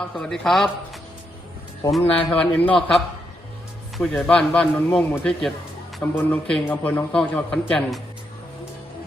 ครับ สวัสดีครับ ผมนายพวันอินนอกครับ ผู้ใหญ่บ้านบ้านนนม่วงหมู่ที่เจ็ดตำบลนงเคงอำเภอนองท่องจังหวัดขอนแก่น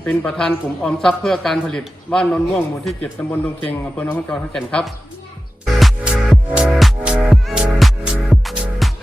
เป็นประธานกลุ่มออมทรัพย์เพื่อการผลิตบ้านนนม่วงหมู่ที่เจ็ดตำบลนงเคงอำเภอนองท่องจังหวัดขอนแก่นครับ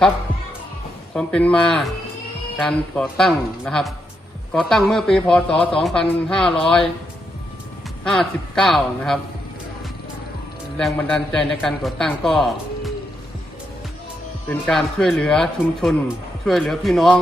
ครับความเป็นมาการก่อตั้งนะครับ ก่อตั้งเมื่อปีพศ 2559 นะครับ แรงบันดาลใจในการก่อตั้งก็ เป็นการช่วยเหลือชุมชน ช่วยเหลือพี่น้อง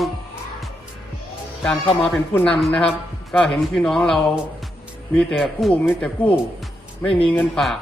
การเข้ามาเป็นผู้นำนะครับ ก็เห็นพี่น้องเรามีแต่กู้มีแต่กู้ ไม่มีเงินฝาก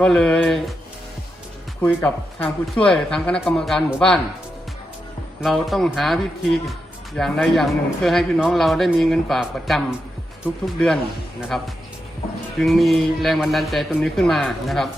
ก็เลยคุยกับทางผู้ช่วยทางคณะกรรมการหมู่บ้าน เราต้องหาวิธีอย่างใดอย่างหนึ่ง เพื่อให้พี่น้องเราได้มีเงินฝากประจำทุกๆเดือนนะครับ จึงมีแรงบันดาลใจตรงนี้ขึ้นมานะครับ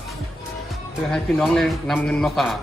เพื่อให้พี่น้องได้นำเงินมาฝาก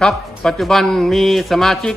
ครับ ปัจจุบันมีสมาชิก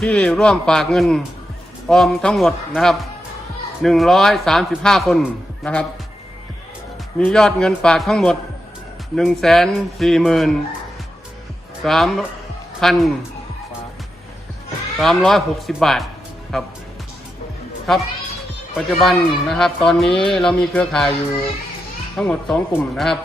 ที่ร่วมฝากเงินออมทั้งหมดนะครับ 135 คนนะครับ มียอดเงินฝากทั้งหมด 1 4 0 0 0 3,360 บาทครับครับ ปัจจุบันนะครับ ตอนนี้เรามีเครือข่ายอยู่ ทั้งหมด 2 กลุ่มนะครับ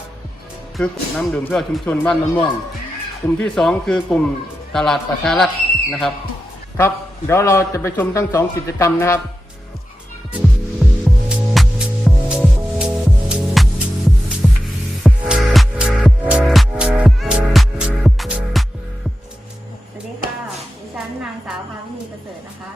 คือกลุ่มน้ำดื่มเพื่อชุมชนบ้านนนม่วง กลุ่มที่ 2 คือกลุ่มตลาดประชารัฐนะครับ ครับเดี๋ยวเราจะไปชมทั้งสองกิจกรรมนะครับสวัสดีค่ะ ดิฉันนางสาวพาวินีประเสริฐนะคะ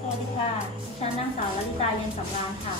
สวัสดีค่ะดิฉันนางสาวลลิตาเย็นสำราญค่ะ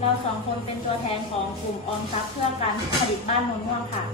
เราสองคนเป็นตัวแทนของกลุ่มออมทรัพย์เพื่อการผลิตบ้านนนม่วงค่ะ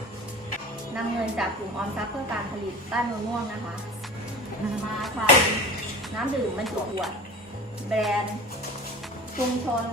นำเงินจากกลุ่มออมทรัพย์เพื่อการผลิตบ้านโนนม่วงนะคะมาทำน้ำดื่มบรรจุขวด แบรนด์ชุมชน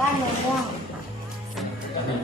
บ้านโนนม่วงค่ะ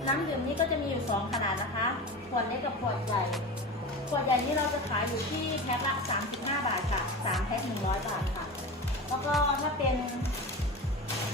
น้ำดื่มนี้ก็จะมีอยู่2ขนาดนะคะขวดเล็กกับขวดใหญ่ขวดใหญ่นี้เราจะขายอยู่ที่แพ็คละ 35 บาทค่ะ3แพ็ค100 บาทค่ะ แล้วก็ถ้าเป็น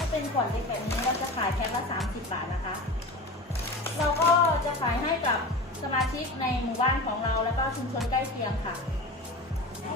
ถ้าเป็นขวดเล็กแบบนี้เราจะขายแพ็คละ 30 บาทนะคะ เราก็จะขายให้กับสมาชิกในหมู่บ้านของเราแล้วก็ชุมชนใกล้เคียงค่ะ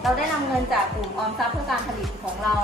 เราได้นำเงินจากกลุ่มออมทรัพย์เพื่อการผลิตของเรา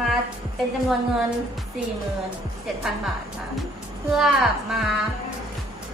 มาเป็นจำนวนเงิน 47,000 บาทค่ะ เพื่อมา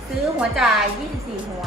ซื้อหัวจ่าย 24 หัว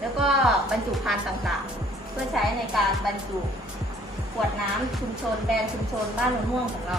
แล้วก็บรรจุภัณฑ์ต่างๆ เพื่อใช้ในการบรรจุ วดน้ำชุมชนแบรนด์ชุมชนบ้านหนนม่วงของเรา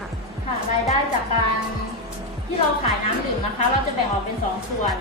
ค่ะ ค่ะรายได้จากการที่เราขายน้ำดื่มนะคะ เราจะแบ่งออกเป็น 2 ส่วน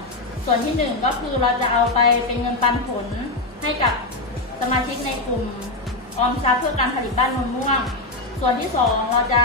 ส่วนที่ 1 ก็คือเราจะเอาไปเป็นเงินปันผลให้กับสมาชิกในกลุ่มออมทรัพย์เพื่อการผลิตบ้านนนม่วง ส่วนที่ 2 เราจะ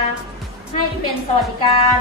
ให้เป็นสวัสดิการ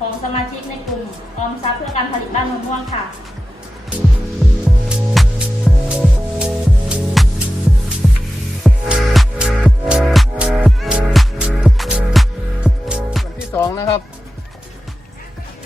ของสมาชิกในกลุ่มออมทรัพย์เพื่อการผลิตบ้านนนม่วงค่ะ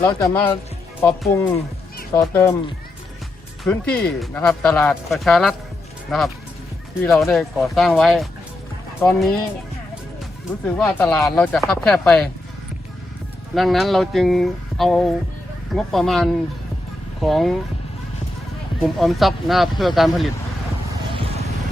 เราจะมาปรับปรุงต่อเติมพื้นที่นะครับ ตลาดประชารัฐนะครับ ที่เราได้ก่อสร้างไว้ ตอนนี้รู้สึกว่าตลาดเราจะคับแคบไป ดังนั้นเราจึงเอางบประมาณของกลุ่มออมทรัพย์นะครับเพื่อการผลิต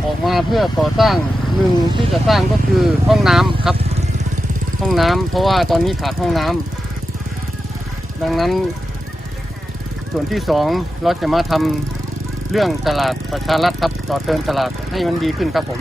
ออกมาเพื่อก่อสร้างหนึ่งที่จะสร้างก็คือห้องน้ำครับ ห้องน้ำเพราะว่าตอนนี้ขาดห้องน้ำ ดังนั้นส่วนที่สองเราจะมาทำเรื่องตลาดประชารัฐครับต่อเติมตลาดให้มันดีขึ้นครับผม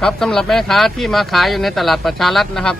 ครับสำหรับแม่ค้าที่มาขายอยู่ในตลาดประชารัฐนะครับ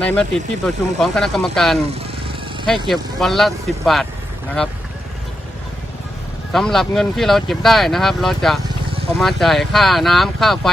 ในมติที่ประชุมของคณะกรรมการให้เก็บวันละ 10 บาทนะครับสำหรับเงินที่เราเก็บได้นะครับ เราจะเอามาจ่ายค่าน้ำค่าไฟ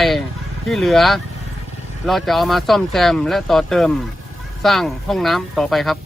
ที่เหลือ เราจะเอามาซ่อมแซมและต่อเติมสร้างห้องน้ำต่อไปครับ